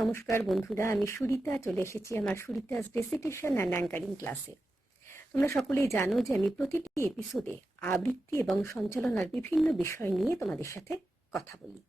নমস্কার বন্ধুরা, আমি সুরিতা, চলে এসেছি আমার সুরিতাস রেসিটেশন অ্যান্ড অ্যাঙ্কারিং ক্লাসে তোমরা সকলেই জানো যে আমি প্রতিটি এপিসোডে আবৃত্তি এবং সঞ্চালনার বিভিন্ন বিষয় নিয়ে তোমাদের সাথে কথা বলি।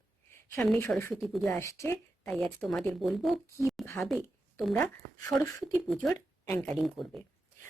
সামনে সরস্বতী পুজো আসছে, তাই আজ তোমাদের বলব কীভাবে তোমরা সরস্বতী পুজোর অ্যাঙ্কারিং করবে।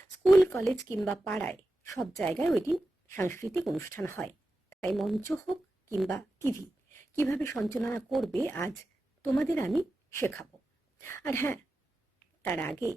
স্কুল, কলেজ কিংবা পাড়ায় সব জায়গায় ওই দিন সাংস্কৃতিক অনুষ্ঠান হয়। তাই মঞ্চ হোক কিংবা টিভি কীভাবে সঞ্চালনা করবে আজ তোমাদের আমি শেখাবো। আর হ্যাঁ তার আগে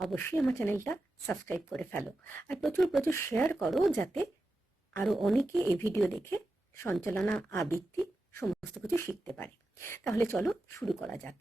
অবশ্যই আমার চ্যানেলটা সাবস্ক্রাইব করে ফেলো আর প্রচুর প্রচুর শেয়ার করো যাতে আরও অনেকে এই ভিডিও দেখে সঞ্চালনা, আবৃত্তি সমস্ত কিছু শিখতে পারে। তাহলে চলো শুরু করা যাক।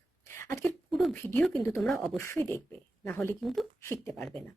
আজকের পুরো ভিডিও কিন্তু তোমরা অবশ্যই দেখবে, না হলে কিন্তু শিখতে পারবে না।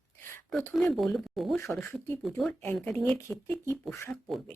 প্রথমে বলব সরস্বতী পুজোর অ্যাঙ্কারিং এর ক্ষেত্রে কি পোশাক পরবে?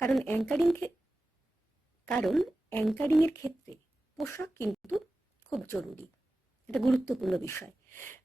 কারণ অ্যাঙ্কারিং কারণ অ্যাঙ্কারিং এর ক্ষেত্রে পোশাক কিন্তু খুব জরুরি। এটা গুরুত্বপূর্ণ বিষয়।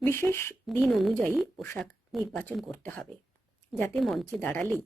বিশেষ দিন অনুযায়ী পোশাক নির্বাচন করতে হবে, যাতে মঞ্চে দাঁড়ালেই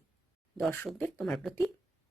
দর্শকদের তোমার প্রতি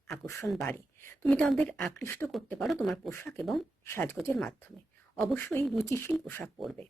আকর্ষণ বাড়ে। তুমি তাদের আকৃষ্ট করতে পারো তোমার পোশাক এবং সাজগোজের মাধ্যমে। অবশ্যই রুচিশীল পোশাক পরবে।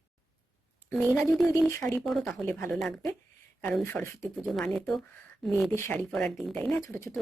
মেয়েরা যদি ওই দিন শাড়ি পরো তাহলে ভালো লাগবে, কারণ সরস্বতী পুজো মানে তো মেয়েদের শাড়ি পরার দিন, তাই না? ছোট ছোট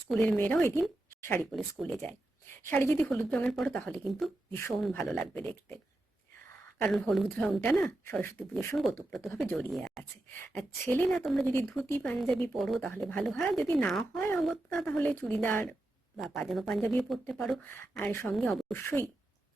স্কুলের মেয়েরাও ওই দিন শাড়ি পরে স্কুলে যায়। শাড়ি যদি হলুদ রঙের পরো, তাহলে কিন্তু ভীষণ ভালো লাগবে দেখতে। কারণ হলুদ রঙটা না সরস্বতী পুজোর সঙ্গে ওতপ্রোতভাবে জড়িয়ে আছে। আর ছেলে না, তোমরা যদি ধুতি, পাঞ্জাবি পরো, তাহলে ভালো হয়। যদি না হয় অগত্যা, তাহলে চুড়িদার বা পাজামা পাঞ্জাবিও পরতে পারো। আর সঙ্গে অবশ্যই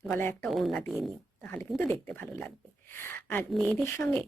গলায় একটা ওড়না দিয়ে নিও, তাহলে কিন্তু দেখতে ভালো লাগবে। আর মেয়েদের সঙ্গে,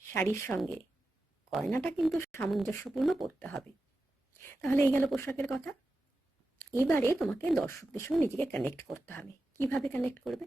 শাড়ির সঙ্গে গয়নাটা কিন্তু সামঞ্জস্যপূর্ণ পড়তে হবে। তাহলে এই গেল পোশাকের কথা। এবারে তোমাকে দর্শকদের সঙ্গে নিজেকে কানেক্ট করতে হবে। কীভাবে কানেক্ট করবে?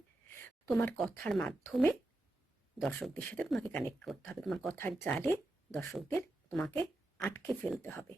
তোমার কথার মাধ্যমে দর্শকদের সাথে তোমাকে কানেক্ট করতে হবে। তোমার কথার জালে দর্শকদের তোমাকে আটকে ফেলতে হবে।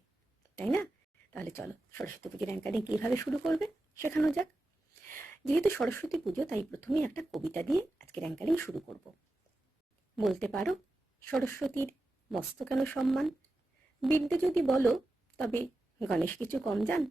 তাই না? তাহলে চলো সরস্বতী পুজোর অ্যাঙ্কারিং কীভাবে শুরু করবে শেখানো যাক। যেহেতু সরস্বতী পুজো, তাই প্রথমেই একটা কবিতা দিয়ে আজকের অ্যাঙ্কারিং শুরু করব। বলতে পারো, সরস্বতীর মস্ত কেন সম্মান বিদ্যে যদি বলো, তবে গণেশ কিছু কম যান।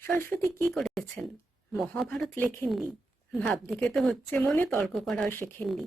সরস্বতী কি করেছেন? মহাভারত লেখেননি। ভাব দেখে তো হচ্ছে মনে তর্ক করাও শেখেননি।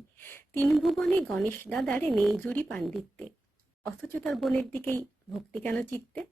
তিন ভুবনে গণেশ দাদারে জুড়ি পাণ্ডিত্যে। অথচ তার বোনের দিকেই ভক্তি কেন চিত্তে?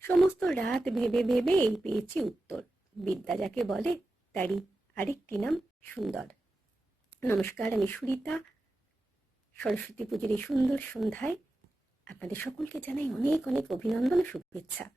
সমস্ত রাত ভেবে ভেবে এই পেয়েছি উত্তর। বিদ্যা যাকে বলে, তারই আরেকটি নাম সুন্দর। নমস্কার, আমি সুরিতা। সরস্বতী পুজোর এই সুন্দর সন্ধ্যায় আপনাদের সকলকে জানাই অনেক অনেক অভিনন্দন শুভেচ্ছা।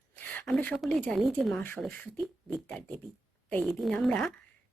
আমরা সকলে জানি যে মা সরস্বতী বিদ্যার দেবী। তাই এদিন আমরা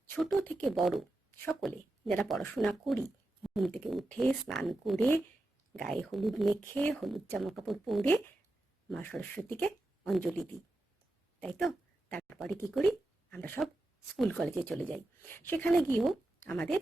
ছোট থেকে বড় সকলে যারা পড়াশোনা করি, ঘুম থেকে উঠে স্নান করে গায়ে হলুদ মেখে হলুদ জামা কাপড় পরে মা সরস্বতীকে অঞ্জলি দিই। তাই তো? তারপরে কি করি? আমরা সব স্কুল কলেজে চলে যাই। সেখানে গিয়েও আমাদের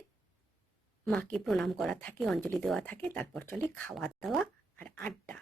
মাকে প্রণাম করা থাকে, অঞ্জলি দেওয়া থাকে, তারপর চলে খাওয়া দাওয়া আর আড্ডা।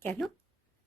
কেন?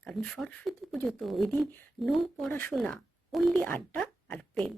কারণ সরস্বতী পুজো তো ওই দিন নো পড়াশোনা অনলি আড্ডা আর প্রেম।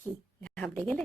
কি ঘাবড়ে গেলে?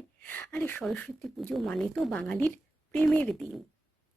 আরে সরস্বতী পুজো মানে তো বাঙালির প্রেমের দিন,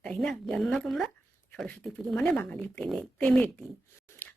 তাই না? জানো না তোমরা? সরস্বতী পুজো মানে বাঙালির প্রেমে, প্রেমের দিন।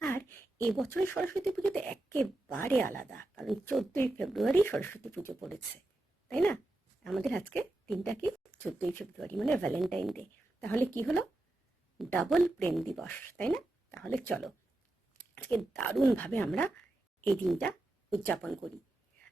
আর এবছরের সরস্বতী পুজো তো একেবারে আলাদা, কারণ চোদ্দই ফেব্রুয়ারি সরস্বতী পুজো পড়েছে, তাই না? আমাদের আজকে দিনটা কি? চোদ্দই ফেব্রুয়ারি মানে ভ্যালেন্টাইন ডে তাহলে কি হলো? ডাবল প্রেম দিবস, তাই না? তাহলে চলো আজকে দারুণভাবে আমরা এই দিনটা উদযাপন করি।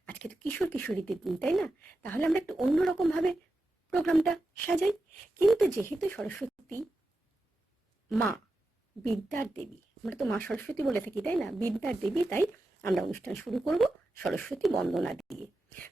আজকে তো কিশোর কিশোরীদের দিন, তাই না? তাহলে আমরা একটু অন্যরকম ভাবে প্রোগ্রামটা সাজাই। কিন্তু যেহেতু সরস্বতী মা বিদ্যার দেবী, আমরা তো মা সরস্বতী বলে থাকি, তাই না? বিদ্যার দেবী, তাই আমরা অনুষ্ঠান শুরু করব সরস্বতী বন্দনা দিয়ে।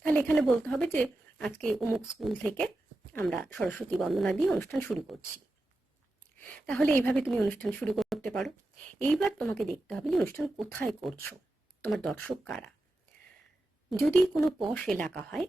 তাহলে এখানে বলতে হবে যে, আজকে অমুক স্কুল থেকে আমরা সরস্বতী বন্দনা দিয়ে অনুষ্ঠান শুরু করছি। তাহলে এইভাবে তুমি অনুষ্ঠান শুরু করতে পারো। এইবার তোমাকে দেখতে হবে যে অনুষ্ঠান কোথায় করছ। তোমার দর্শক কারা? যদি কোনো পশ এলাকা হয়,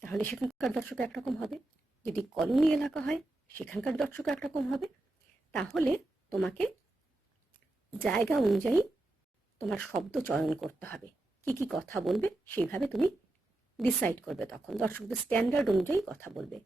তাহলে সেখানকার দর্শক একরকম হবে। যদি কলোনি এলাকা হয়, সেখানকার দর্শক একরকম হবে। তাহলে তোমাকে জায়গা অনুযায়ী তোমার শব্দ চয়ন করতে হবে। কি কি কথা বলবে, সেইভাবে তুমি ডিসাইড করবে তখন। দর্শকদের স্ট্যান্ডার্ড অনুযায়ী কথা বলবে।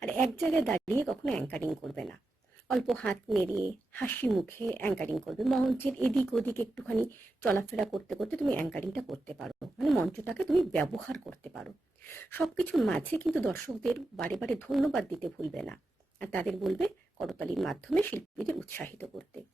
আর এক জায়গায় দাঁড়িয়ে কখনো অ্যাঙ্কারিং করবে না। অল্প হাত নেড়ে হাসি মুখে অ্যাঙ্কারিং করবে। মঞ্চের এদিক ওদিক একটুখানি চলাফেরা করতে করতে তুমি অ্যাঙ্কারিংটা করতে পারো। মানে মঞ্চটাকে তুমি ব্যবহার করতে পারো। সব কিছুর মাঝে কিন্তু দর্শকদের বারে বারে ধন্যবাদ দিতে ভুলবে না। আর তাদের বলবে, করতালির মাধ্যমে শিল্পীদের উৎসাহিত করতে।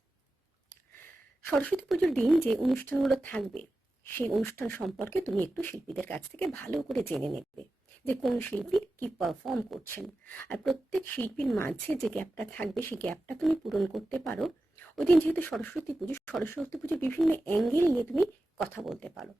সরস্বতী পুজোর দিন যে অনুষ্ঠানগুলো থাকবে, সেই অনুষ্ঠান সম্পর্কে তুমি একটু শিল্পীদের কাছ থেকে ভালো করে জেনে নেবে। যে কোন শিল্পী কি পারফর্ম করছেন। আর প্রত্যেক শিল্পীর মাঝে যে গ্যাপটা থাকবে, সেই গ্যাপটা তুমি পূরণ করতে পারো। ওই দিন যেহেতু সরস্বতী পুজো সরস্বতী পুজো বিভিন্ন অ্যাঙ্গেল নিয়ে তুমি কথা বলতে পারো।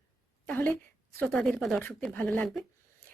তাহলে শ্রোতাদের বা দর্শকদের ভালো লাগবে।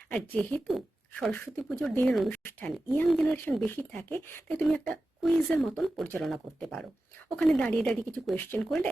আর যেহেতু সরস্বতী পুজোর দিনের অনুষ্ঠান ইয়াং জেনারেশন বেশি থাকে, তাই তুমি একটা কুইজের মতন পরিচালনা করতে পারো। ওখানে দাঁড়িয়ে দাঁড়িয়ে কিছু কোয়েশ্চেন করলে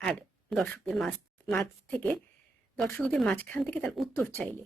আর দর্শকদের মাঝ মাঝ থেকে, দর্শকদের মাঝখান থেকে তার উত্তর চাইলে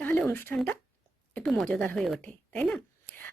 তাহলে অনুষ্ঠানটা একটু মজাদার হয়ে ওঠে, তাই না?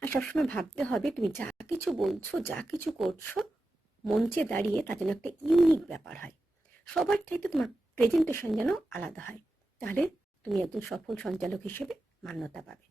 আর সবসময় ভাবতে হবে, তুমি যা কিছু বলছো, যা কিছু করছ, মঞ্চে দাঁড়িয়ে তার যেন একটা ইউনিক ব্যাপার হয়। সবার চাইতে তোমার প্রেজেন্টেশন যেন আলাদা হয়। তাহলে তুমি একজন সফল সঞ্চালক হিসেবে মান্যতা পাবে।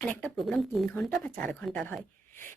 আর একটা প্রোগ্রাম তিন ঘণ্টা বা চার ঘণ্টার হয়।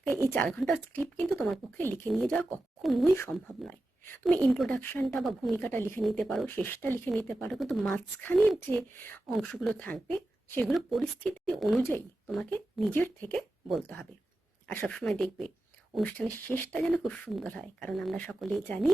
তাই এই চার ঘণ্টার স্ক্রিপ্ট কিন্তু তোমার পক্ষে লিখে নিয়ে যাওয়া কখনোই সম্ভব নয়। তুমি ইন্ট্রোডাকশনটা বা ভূমিকাটা লিখে নিতে পারো, শেষটা লিখে নিতে পারো, কিন্তু মাঝখানের যে অংশগুলো থাকবে সেগুলো পরিস্থিতি অনুযায়ী তোমাকে নিজের থেকে বলতে হবে। আর সবসময় দেখবে, অনুষ্ঠানের শেষটা যেন খুব সুন্দর হয়, কারণ আমরা সকলেই জানি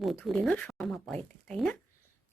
মধুর মধুরেন সমাপয়েতে, তাই না?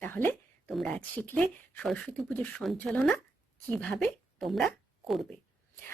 তাহলে তোমরা আজ শিখলে সরস্বতী পুজোর সঞ্চালনা কীভাবে তোমরা করবে।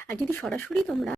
আর যদি সরাসরি তোমরা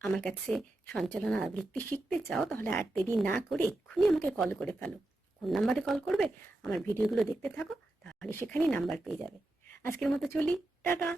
আমার কাছে সঞ্চালনা আবৃত্তি শিখতে চাও, তাহলে আর দেরি না করে এক্ষুনি আমাকে কল করে ফেলো। কোন নাম্বারে কল করবে? আমার ভিডিওগুলো দেখতে থাকো, তাহলে সেখানেই নাম্বার পেয়ে যাবে। আজকের মতো চলি টাটা।